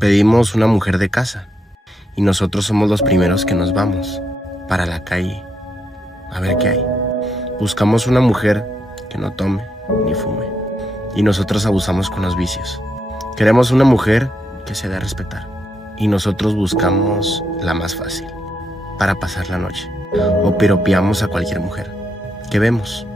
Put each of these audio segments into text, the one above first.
Pedimos una mujer de casa y nosotros somos los primeros que nos vamos para la calle a ver qué hay. Buscamos una mujer que no tome ni fume y nosotros abusamos con los vicios. Queremos una mujer que se dé a respetar y nosotros buscamos la más fácil para pasar la noche o piropeamos a cualquier mujer que vemos.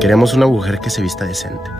Queremos una mujer que se vista decente,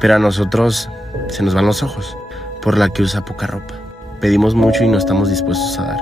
pero a nosotros se nos van los ojos por la que usa poca ropa. Pedimos mucho y no estamos dispuestos a dar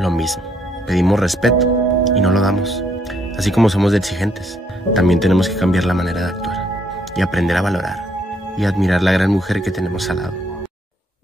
lo mismo. Pedimos respeto y no lo damos. Así como somos exigentes, también tenemos que cambiar la manera de actuar y aprender a valorar y admirar la gran mujer que tenemos al lado.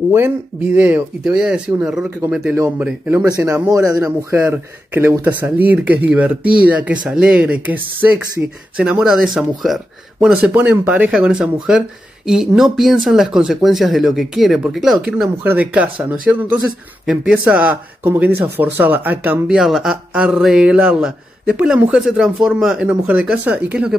Buen video, y te voy a decir un error que comete el hombre. El hombre se enamora de una mujer que le gusta salir, que es divertida, que es alegre, que es sexy. Se enamora de esa mujer. Bueno, se pone en pareja con esa mujer y no piensa en las consecuencias de lo que quiere, porque claro, quiere una mujer de casa, ¿no es cierto? Entonces empieza a, como quien dice, a forzarla, a cambiarla, a arreglarla. Después la mujer se transforma en una mujer de casa y ¿qué es lo que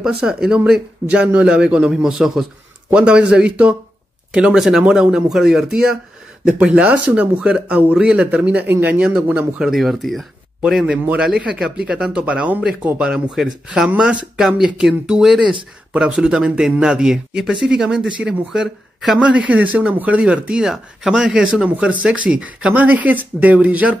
pasa? El hombre ya no la ve con los mismos ojos. ¿Cuántas veces he visto que el hombre se enamora de una mujer divertida, después la hace una mujer aburrida y la termina engañando con una mujer divertida. Por ende, moraleja que aplica tanto para hombres como para mujeres. Jamás cambies quien tú eres por absolutamente nadie. Y específicamente si eres mujer, jamás dejes de ser una mujer divertida, jamás dejes de ser una mujer sexy, jamás dejes de brillar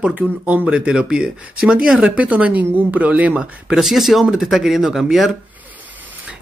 porque un hombre te lo pide. Si mantienes respeto no hay ningún problema, pero si ese hombre te está queriendo cambiar,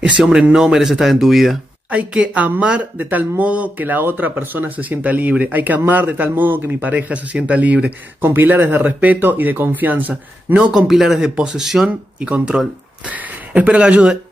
ese hombre no merece estar en tu vida. Hay que amar de tal modo que la otra persona se sienta libre. Hay que amar de tal modo que mi pareja se sienta libre. Con pilares de respeto y de confianza. No con pilares de posesión y control. Espero que ayude.